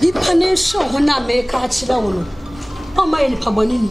nipa ne nhwɛ ɔho no a meka akyerɛ wo no ɔma yɛ nipa bɔne ni